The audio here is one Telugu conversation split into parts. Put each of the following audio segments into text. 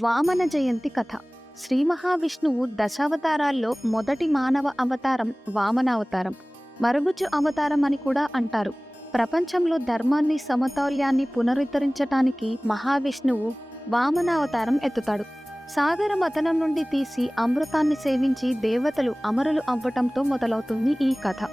వామన జయంతి కథ. శ్రీ మహావిష్ణువు దశావతారాల్లో మొదటి మానవ అవతారం వామన అవతారం మరుగుజ్జు అవతారం అని కూడా అంటారు. ప్రపంచంలో ధర్మాన్ని సమతౌల్యాన్ని పునరుద్ధరించటానికి మహావిష్ణువు వామన అవతారం ఎత్తుతాడు. సాగర మతనం నుండి తీసి అమృతాన్ని సేవించి దేవతలు అమరులు అవ్వటంతో మొదలవుతుంది ఈ కథ.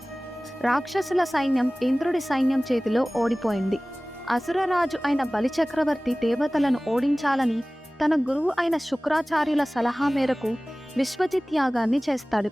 రాక్షసుల సైన్యం ఇంద్రుడి సైన్యం చేతిలో ఓడిపోయింది. అసురరాజు అయిన బలిచక్రవర్తి దేవతలను ఓడించాలని తన గురువు అయిన శుక్రాచార్యుల సలహా మేరకు విశ్వజిత్ యాగాన్ని చేస్తాడు.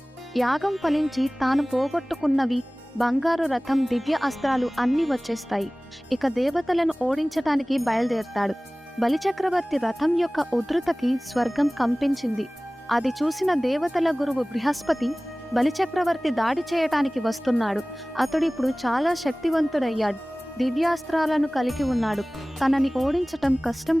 యాగం ఫలించి తాను పోగొట్టుకున్నవి బంగారు రథం దివ్య అస్త్రాలు అన్నీ వచ్చేస్తాయి. ఇక దేవతలను ఓడించటానికి బయలుదేరతాడు. బలిచక్రవర్తి రథం యొక్క ఉధృతకి స్వర్గం కంపించింది. అది చూసిన దేవతల గురువు బృహస్పతి బలిచక్రవర్తి దాడి చేయటానికి వస్తున్నాడు. అతడిప్పుడు చాలా శక్తివంతుడయ్యాడు. దివ్యాస్త్రాలను కలిగి ఉన్నాడు. తనని ఓడించటం కష్టం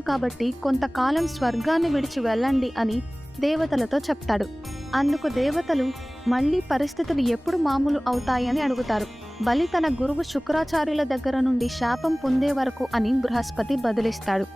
కాబట్టి కొంతకాలం స్వర్గాన్ని విడిచి వెళ్ళండి అని దేవతలతో చెప్తాడు. అందుకు దేవతలు మళ్ళీ పరిస్థితులు ఎప్పుడు మామూలు అవుతాయని అడుగుతారు. బలి తన గురువు శుక్రాచార్యుల దగ్గర నుండి శాపం పొందే వరకు అని బృహస్పతి బదిలిస్తాడు.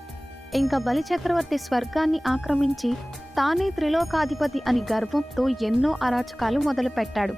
ఇంకా బలి చక్రవర్తి స్వర్గాన్ని ఆక్రమించి తానే త్రిలోకాధిపతి అని గర్వంతో ఎన్నో అరాచకాలు మొదలుపెట్టాడు.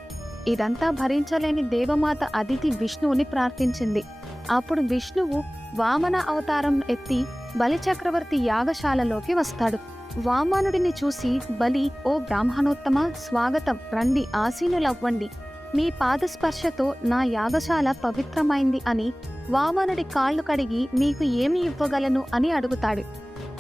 ఇదంతా భరించలేని దేవమాత అదితి విష్ణువుని ప్రార్థించింది. అప్పుడు విష్ణువు వామన అవతారం ఎత్తి బలి చక్రవర్తి యాగశాలలోకి వస్తాడు. వామనుడిని చూసి బలి ఓ బ్రాహ్మణోత్తమ స్వాగతం రండి ఆసీనులవ్వండి. మీ పాదస్పర్శతో నా యాగశాల పవిత్రమైంది అని వామనుడి కాళ్ళు కడిగి మీకు ఏమి ఇవ్వగలను అని అడుగుతాడు.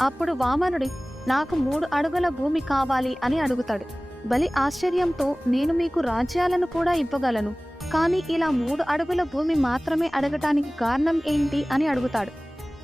అప్పుడు వామనుడి నాకు మూడు అడుగుల భూమి కావాలి అని అడుగుతాడు. బలి ఆశ్చర్యంతో నేను మీకు రాజ్యాలను కూడా ఇవ్వగలను. కానీ ఇలా మూడు అడుగుల భూమి మాత్రమే అడగటానికి కారణం ఏంటి అని అడుగుతాడు.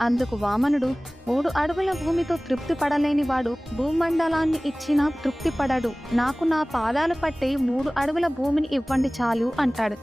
అందుకు వామనుడు మూడు అడుగుల భూమితో తృప్తి పడలేని వాడు భూమండలాన్ని ఇచ్చినా తృప్తి పడడు. నాకు నా పాదాలు పట్టే మూడు అడుగుల భూమిని ఇవ్వండి చాలు అంటాడు.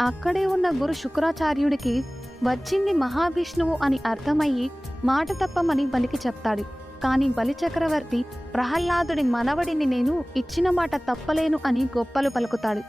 అక్కడే ఉన్న గురు శుక్రాచార్యుడికి వచ్చింది మహావిష్ణువు అని అర్థమయ్యి మాట తప్పమని బలికి చెప్తాడు. కానీ బలిచక్రవర్తి ప్రహ్లాదుడి మనవడిని నేను ఇచ్చిన మాట తప్పలేను అని గొప్పలు పలుకుతాడు.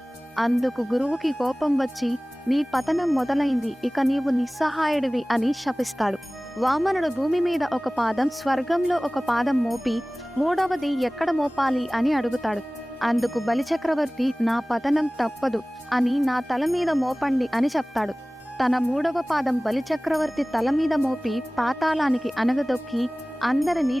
అందుకు గురువుకి కోపం వచ్చి నీ పతనం మొదలైంది ఇక నీవు నిస్సహాయుడివి అని శపిస్తాడు. వామనుడు భూమి మీద ఒక పాదం స్వర్గంలో ఒక పాదం మోపి మూడవది ఎక్కడ మోపాలి అని అడుగుతాడు. అందుకు బలిచక్రవర్తి నా పతనం తప్పదు అని నా తల మీద మోపండి అని చెప్తాడు. తన మూడవ పాదం బలిచక్రవర్తి తల మీద మోపి పాతాళానికి అనగదొక్కి అందరినీ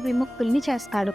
విముక్తుల్ని చేస్తాడు.